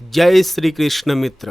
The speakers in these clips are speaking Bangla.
জয় শ্রীকৃষ্ণ মিত্র।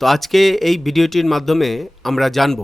তো আজকে এই ভিডিওটির মাধ্যমে আমরা জানব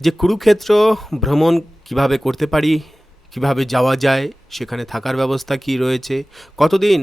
যে কুরুক্ষেত্র ভ্রমণ কীভাবে করতে পারি, কীভাবে যাওয়া যায়, সেখানে থাকার ব্যবস্থা কি রয়েছে, কতদিন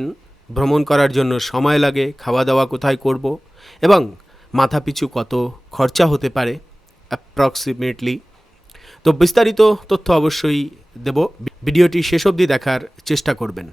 ভ্রমণ করার জন্য সময় লাগে খাওয়া দাওয়া কোথায় করব এবং মাথাপিছু কত খরচা হতে পারে অ্যাপ্রক্সিমেটলি তো বিস্তারিত তথ্য অবশ্যই দেব। ভিডিওটি শেষ অবধি দেখার চেষ্টা করবেন।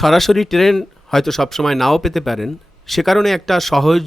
সরাসরি ট্রেন হয়তো সবসময় নাও পেতে পারেন। সে কারণে একটা সহজ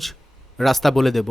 রাস্তা বলে দেব,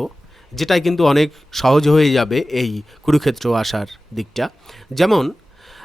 যেটাই কিন্তু অনেক সহজ হয়ে যাবে এই কুরুক্ষেত্র আসার দিকটা। যেমন,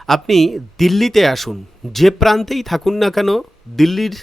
আপনি দিল্লিতে আসুন, যে প্রান্তেই থাকুন না কেন, দিল্লির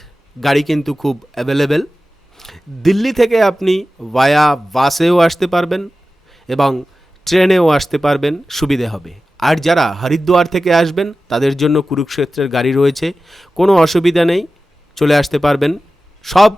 গাড়ি কিন্তু খুব অ্যাভেলেবেল দিল্লি থেকে আপনি ভায়া বাসেও আসতে পারবেন এবং ট্রেনেও আসতে পারবেন, সুবিধে হবে। আর যারা হরিদ্বার থেকে আসবেন, তাদের জন্য কুরুক্ষেত্রের গাড়ি রয়েছে। কোনো অসুবিধা নেই, চলে আসতে পারবেন। সব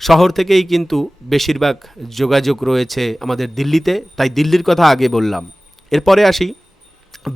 শহর থেকেই কিন্তু বেশিরভাগ যোগাযোগ রয়েছে আমাদের দিল্লিতে। তাই দিল্লির কথা আগে বললাম। এরপরে আসি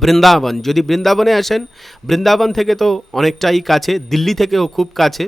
বৃন্দাবন। যদি বৃন্দাবনে আসেন, বৃন্দাবন থেকে তো অনেকটাই কাছে, দিল্লি থেকেও খুব কাছে।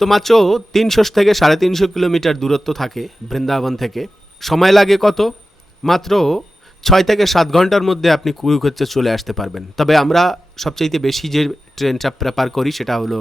তো মাত্র তিনশো থেকে সাড়ে তিনশো কিলোমিটার দূরত্ব থাকে বৃন্দাবন থেকে। সময় লাগে কত? মাত্র ছয় থেকে সাত ঘণ্টার মধ্যে আপনি কুরুক্ষেত্রে চলে আসতে পারবেন। তবে আমরা সবচাইতে বেশি যে ট্রেনটা প্রেপার করি সেটা হলো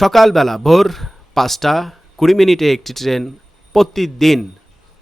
সকালবেলা ভোর পাঁচটা কুড়ি মিনিটে একটি ট্রেন প্রতিদিন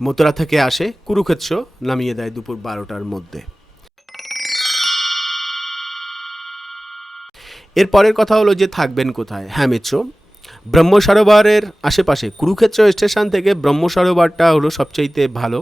মথুরা থেকে আসে কুরুক্ষেত্র নামিয়ে দেয় দুপুর বারোটার মধ্যে। এর পরের কথা হলো যে থাকবেন কোথায়? হ্যাঁ মিত্র ব্রহ্ম সরোবরের আশেপাশে কুরুক্ষেত্র স্টেশন থেকে ব্রহ্ম সরোবরটা হলো সবচাইতে ভালো।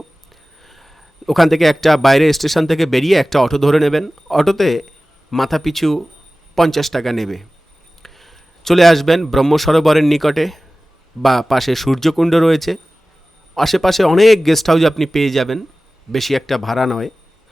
ওখান থেকে একটা বাইরে স্টেশন থেকে বেরিয়ে একটা অটো ধরে নেবেন। অটোতে মাথা পিছু পঞ্চাশ টাকা নেবে। চলে আসবেন ব্রহ্ম সরোবরের নিকটে বা পাশে সূর্যকুণ্ড রয়েছে। আশেপাশে অনেক গেস্ট হাউস আপনি পেয়ে যাবেন। বেশি একটা ভাড়া নয়।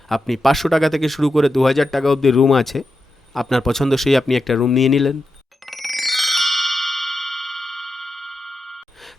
আপনি পাঁচশো টাকা থেকে শুরু করে দু হাজার টাকা অবধি রুম আছে। আপনার পছন্দসই আপনি একটা রুম নিয়ে নিলেন।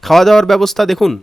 খাওয়া দাওয়ার ব্যবস্থা দেখুন।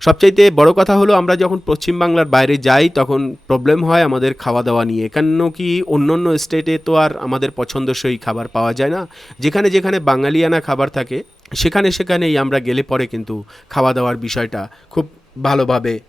সবচাইতে বড় কথা হলো, আমরা যখন পশ্চিমবাংলার বাইরে যাই, তখন প্রবলেম হয় আমাদের খাওয়া দাওয়া নিয়ে। কেন কি অন্য অন্য স্টেটে তো আর আমাদের পছন্দসই খাবার পাওয়া যায় না। যেখানে যেখানে বাঙালিয়ানা খাবার থাকে, সেখানে সেখানেই আমরা গেলে পরে কিন্তু খাওয়া দাওয়ার বিষয়টা খুব ভালোভাবে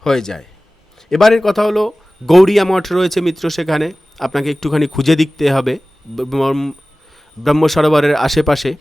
হয়ে যায়। এবারের কথা হলো, গৌরিয়া মঠ রয়েছে মিত্র সেখানে। আপনাকে একটুখানি খুঁজে দেখতে হবে, ব্রহ্ম- সরোবরের আশেপাশে।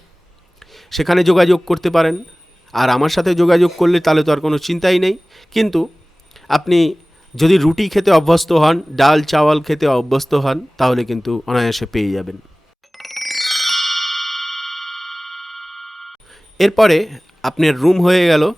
সেখানে যোগাযোগ করতে পারেন। আর আমার সাথে যোগাযোগ করলে তাহলে তো আর কোনো চিন্তাই নেই। কিন্তু আপনি যদি রুটি খেতে অভ্যস্ত হন, ডাল, চাওয়াল খেতে অভ্যস্ত হন, তাহলে কিন্তু অনায়াসে পেয়ে যাবেন। এরপরে আপনার রুম হয়ে গেল।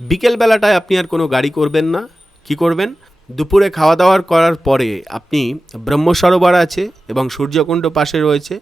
বিকেলবেলাটায় আপনি আর কোনো গাড়ি করবেন না। কি করবেন? দুপুরে খাওয়া দাওয়ার করার পরে আপনি ব্রহ্ম সরোবর আছে এবং সূর্যকুণ্ড পাশে রয়েছে।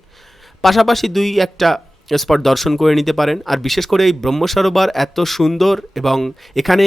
পাশাপাশি দুই একটা স্পট দর্শন করে নিতে পারেন। আর বিশেষ করে এই ব্রহ্ম সরোবর এত সুন্দর এবং এখানে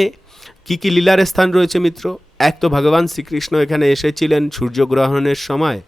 কি কি লীলার স্থান রয়েছে মিত্র? এক তো ভগবান শ্রীকৃষ্ণ এখানে এসেছিলেন সূর্যগ্রহণের সময়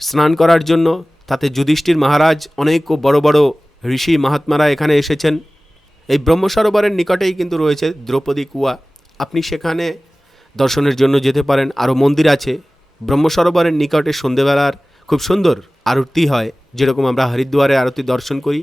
স্নান করার জন্য। তাতে যুধিষ্ঠির মহারাজ অনেক বড় বড় ঋষি মহাত্মারা এখানে এসেছেন। এই ব্রহ্ম সরোবরের নিকটেই কিন্তু রয়েছে দ্রৌপদী কুয়া। আপনি সেখানে দর্শনের জন্য যেতে পারেন। আরও মন্দির আছে। ব্রহ্ম সরোবরের নিকটে সন্ধেবেলার খুব সুন্দর আরতি হয়। যেরকম আমরা হরিদ্বারে আরতি দর্শন করি,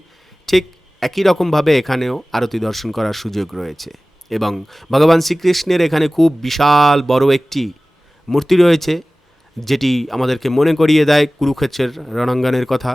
ঠিক একই রকমভাবে এখানেও আরতি দর্শন করার সুযোগ রয়েছে। এবং ভগবান শ্রীকৃষ্ণের এখানে খুব বিশাল বড় একটি মূর্তি রয়েছে, যেটি আমাদেরকে মনে করিয়ে দেয় কুরুক্ষেত্রের রণাঙ্গনের কথা।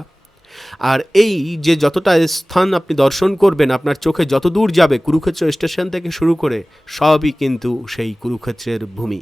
আর এই যে যতটা স্থান আপনি দর্শন করবেন, আপনার চোখে যত দূর যাবে কুরুক্ষেত্র স্টেশন থেকে শুরু করে সবই কিন্তু সেই কুরুক্ষেত্রের ভূমি।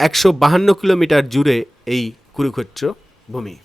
একশো বাহান্ন কিলোমিটার জুড়ে এই কুরুক্ষেত্র ভূমি।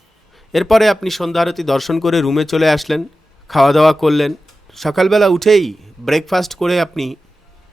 এরপরে আপনি সন্ধ্যা আরতি দর্শন করে রুমে চলে আসলেন খাওয়া দাওয়া করলেন। সকালবেলা উঠেই ব্রেকফাস্ট করে আপনি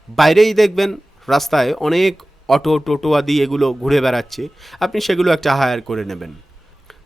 বাইরেই দেখবেন রাস্তায় অনেক অটো, টোটো আদি এগুলো ঘুরে বেড়াচ্ছে। আপনি সেগুলো একটা হায়ার করে নেবেন।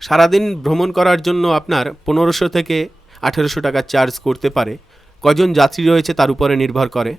সারাদিন ভ্রমণ করার জন্য আপনার পনেরোশো থেকে আঠেরোশো টাকা চার্জ করতে পারে। কজন যাত্রী রয়েছে তার উপরে নির্ভর করে।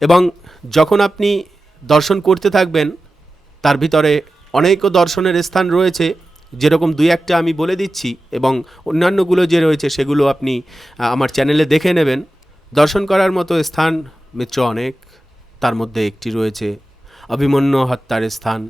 এবং যখন আপনি দর্শন করতে থাকবেন, তার ভিতরে অনেকও দর্শনের স্থান রয়েছে। যেরকম দুই একটা আমি বলে দিচ্ছি এবং অন্যান্যগুলো যে রয়েছে সেগুলো আপনি আমার চ্যানেলে দেখে নেবেন। দর্শন করার মতো স্থান মিত্র অনেক। তার মধ্যে একটি রয়েছে অভিমন্যু হত্যার স্থান,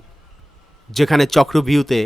যেখানে চক্রভিউতে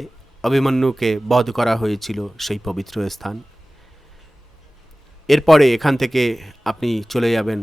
অভিমন্যুকে বধ করা হয়েছিল সেই পবিত্র স্থান। এরপরে এখান থেকে আপনি চলে যাবেন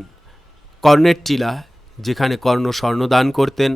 কর্ণের টিলা, যেখানে কর্ণ স্বর্ণদান করতেন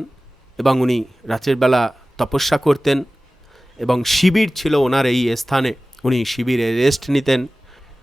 এবং উনি রাতের বেলা তপস্যা করতেন। এবং শিবির ছিল ওনার এই স্থানে। উনি শিবিরে রেস্ট নিতেন,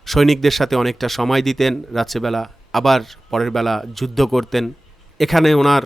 সৈনিকদের সাথে অনেকটা সময় দিতেন, রাত্রেবেলা আবার পরের বেলা যুদ্ধ করতেন। এখানে ওনার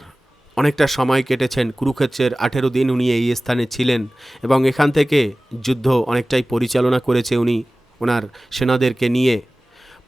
অনেকটা সময় কেটেছেন। কুরুক্ষেত্রের আঠেরো দিন উনি এই স্থানে ছিলেন এবং এখান থেকে যুদ্ধ অনেকটাই পরিচালনা করেছে উনি ওনার সেনাদেরকে নিয়ে।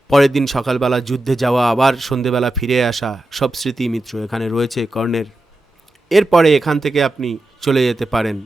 পরের দিন সকালবেলা যুদ্ধে যাওয়া, আবার সন্ধেবেলা ফিরে আসা সব স্মৃতি মিত্র এখানে রয়েছে কর্ণের। এরপরে এখান থেকে আপনি চলে যেতে পারেন।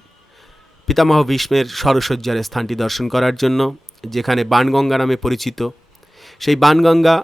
পিতামহ ভীষ্মের সরসজ্জার স্থানটি দর্শন করার জন্য, যেখানে বাণগঙ্গা নামে পরিচিত। সেই বাণগঙ্গা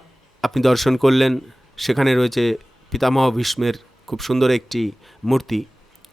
আপনি দর্শন করলেন, সেখানে রয়েছে পিতামহ ভীষ্মের খুব সুন্দর একটি মূর্তি,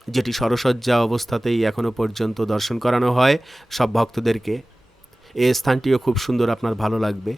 যেটি সরসজ্জা অবস্থাতেই এখনও পর্যন্ত দর্শন করানো হয় সব ভক্তদেরকে। এই স্থানটিও খুব সুন্দর, আপনার ভালো লাগবে।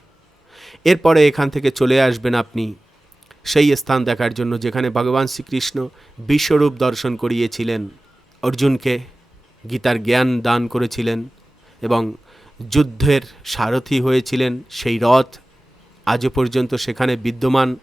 এরপরে এখান থেকে চলে আসবেন আপনি, সেই স্থান দেখার জন্য, যেখানে ভগবান শ্রীকৃষ্ণ বিশ্বরূপ দর্শন করিয়েছিলেন অর্জুনকে। গীতার জ্ঞান দান করেছিলেন এবং যুদ্ধের সারথি হয়েছিলেন সেই রথ। আজও পর্যন্ত সেখানে বিদ্যমান,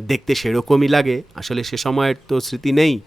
দেখতে সেরকমই লাগে। আসলে সে সময়ের তো স্মৃতি নেই।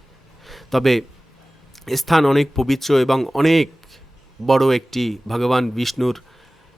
তবে স্থান অনেক পবিত্র এবং অনেক বড় একটি ভগবান বিষ্ণুর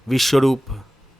বিশ্বরূপ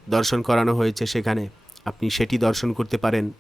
দর্শন করানো হয়েছে সেখানে। আপনি সেটি দর্শন করতে পারেন।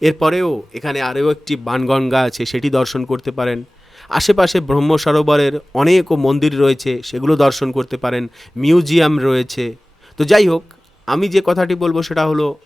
এরপরেও এখানে আরও একটি বানগঙ্গা আছে, সেটি দর্শন করতে পারেন। আশেপাশে ব্রহ্ম সরোবরের অনেক মন্দির রয়েছে, সেগুলো দর্শন করতে পারেন, মিউজিয়াম রয়েছে। তো যাই হোক, আমি যে কথাটি বলব সেটা হলো,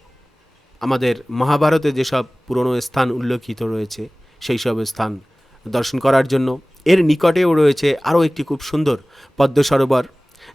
আমাদের মহাভারতে যেসব পুরনো স্থান উল্লেখিত রয়েছে, সেই সব স্থান দর্শন করার জন্য, এর নিকটেও রয়েছে আরও একটি খুব সুন্দর পদ্ম সরোবর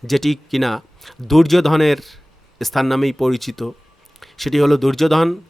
যেটি কিনা দুর্যোধনের স্থান নামেই পরিচিত। সেটি হলো দুর্যোধন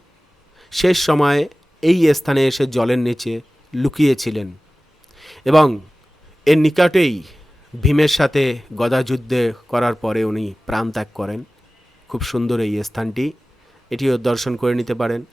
শেষ সময়ে এই স্থানে এসে জলের নিচে লুকিয়েছিলেন। এবং এর নিকটেই ভীমের সাথে গদাযুদ্ধে করার পরে উনি প্রাণ ত্যাগ করেন। খুব সুন্দর এই স্থানটি। এটিও দর্শন করে নিতে পারেন।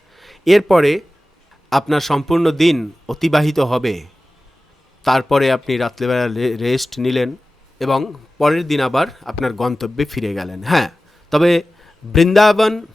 এরপরে আপনার সম্পূর্ণ দিন অতিবাহিত হবে। তারপরে আপনি রাত্রেবেলা রেস্ট নিলেন এবং পরের দিন আবার আপনার গন্তব্যে ফিরে গেলেন। হ্যাঁ তবে বৃন্দাবন,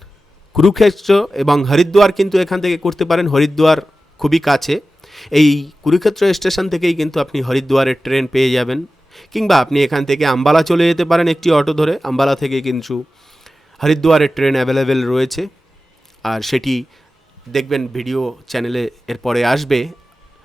কুরুক্ষেত্র এবং হরিদ্বার কিন্তু এখান থেকে করতে পারেন। হরিদ্বার খুবই কাছে। এই কুরুক্ষেত্র স্টেশন থেকেই কিন্তু আপনি হরিদ্বারের ট্রেন পেয়ে যাবেন। কিংবা আপনি এখান থেকে আম্বালা চলে যেতে পারেন একটি অটো ধরে। আম্বালা থেকে কিন্তু হরিদ্বারের ট্রেন অ্যাভেলেবেল রয়েছে। আর সেটি দেখবেন ভিডিও চ্যানেলে এরপরে আসবে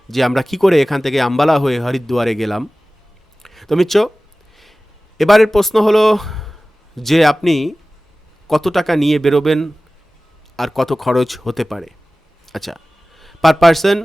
যে আমরা কি করে এখান থেকে আম্বালা হয়ে হরিদ্বারে গেলাম। তো মিচ্ছ এবারের প্রশ্ন হলো যে আপনি কত টাকা নিয়ে বেরোবেন আর কত খরচ হতে পারে? আচ্ছা পার পার্সন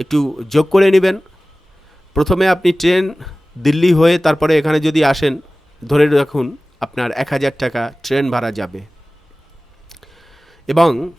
একটু যোগ করে নেবেন। প্রথমে আপনি ট্রেন দিল্লি হয়ে তারপরে এখানে যদি আসেন, ধরে রাখুন আপনার এক হাজার টাকা ট্রেন ভাড়া যাবে। এবং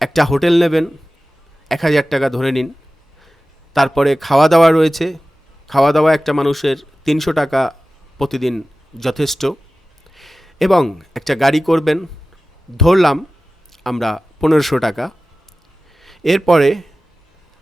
একটা হোটেল নেবেন, এক হাজার টাকা ধরে নিন। তারপরে খাওয়া দাওয়া রয়েছে। খাওয়া দাওয়া একটা মানুষের তিনশো টাকা প্রতিদিন যথেষ্ট। এবং একটা গাড়ি করবেন, ধরলাম আমরা পনেরোশো টাকা। এরপরে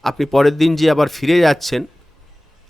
আপনি পরের দিন যে আবার ফিরে যাচ্ছেন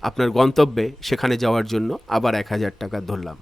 আপনার গন্তব্যে সেখানে যাওয়ার জন্য আবার এক হাজার টাকা ধরলাম।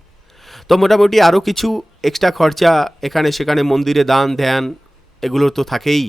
তো মোটামুটি আরও কিছু এক্সট্রা খরচা এখানে সেখানে মন্দিরে দান, ধ্যান এগুলো তো থাকেই।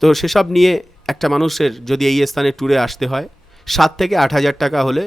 তো সেসব নিয়ে একটা মানুষের যদি এই স্থানে ট্যুরে আসতে হয়, সাত থেকে আট হাজার টাকা হলে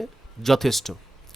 যথেষ্ট।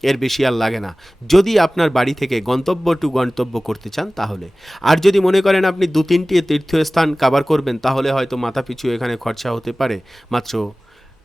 এর বেশি আর লাগে না। যদি আপনার বাড়ি থেকে গন্তব্য টু গন্তব্য করতে চান, তাহলে। আর যদি মনে করেন আপনি দু তিনটি তীর্থস্থান কাভার করবেন, তাহলে হয়তো মাথা পিছু এখানে খরচা হতে পারে মাত্র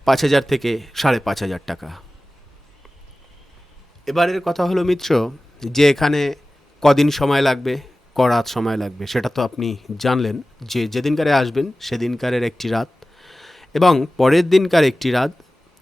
পাঁচ হাজার থেকে সাড়ে পাঁচ হাজার টাকা। এবারের কথা হলো মিত্র, যে এখানে কদিন সময় লাগবে, ক রাত সময় লাগবে, সেটা তো আপনি জানলেন, যে যেদিনকারে আসবেন, সেদিনকারের একটি রাত। এবং পরের দিনকার একটি রাত,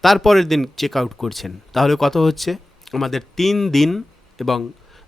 তারপরের দিন চেক আউট করছেন। তাহলে কত হচ্ছে? আমাদের তিন দিন এবং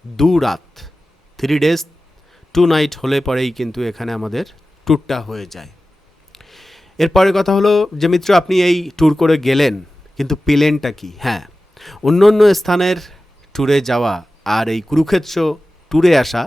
দু রাত থ্রি ডেজ টু নাইট হলে পরেই কিন্তু এখানে আমাদের ট্যুরটা হয়ে যায়। এরপরে কথা হলো যে মিত্র, আপনি এই ট্যুর করে গেলেন, কিন্তু পেলেনটা কি? হ্যাঁ অন্য অন্য স্থানের ট্যুরে যাওয়া আর এই কুরুক্ষেত্র ট্যুরে আসা,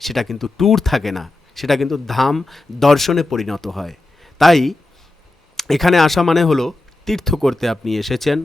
সেটা কিন্তু ট্যুর থাকে না, সেটা কিন্তু ধাম দর্শনে পরিণত হয়। তাই এখানে আসা মানে হলো তীর্থ করতে আপনি এসেছেন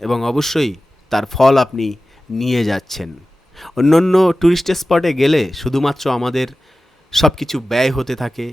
এবং অবশ্যই তার ফল আপনি নিয়ে যাচ্ছেন। অন্য অন্য ট্যুরিস্ট স্পটে গেলে শুধুমাত্র আমাদের সব কিছু ব্যয় হতে থাকে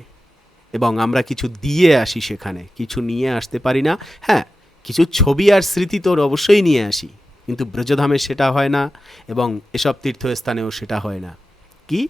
এবং আমরা কিছু দিয়ে আসি সেখানে। কিছু নিয়ে আসতে পারি না। হ্যাঁ কিছু ছবি আর স্মৃতি তোর অবশ্যই নিয়ে আসি। কিন্তু ব্রজধামে সেটা হয় না এবং এসব তীর্থস্থানেও সেটা হয় না। কি?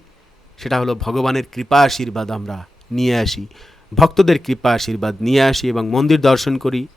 সেটা হলো ভগবানের কৃপা আশীর্বাদ আমরা নিয়ে আসি। ভক্তদের কৃপা আশীর্বাদ নিয়ে আসি এবং মন্দির দর্শন করি।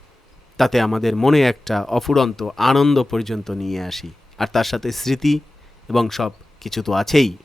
তাতে আমাদের মনে একটা অফুরন্ত আনন্দ পর্যন্ত নিয়ে আসি। আর তার সাথে স্মৃতি এবং সব কিছু তো আছেই।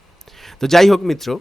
তো যাই হোক মিত্র,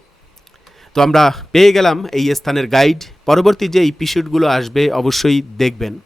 তো আমরা পেয়ে গেলাম এই স্থানের গাইড। পরবর্তী যে এপিসোডগুলো আসবে অবশ্যই দেখবেন।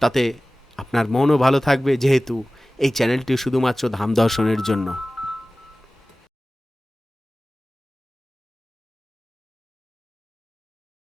তাতে আপনার মনও ভালো থাকবে যেহেতু এই চ্যানেলটি শুধুমাত্র ধাম দর্শনের জন্য।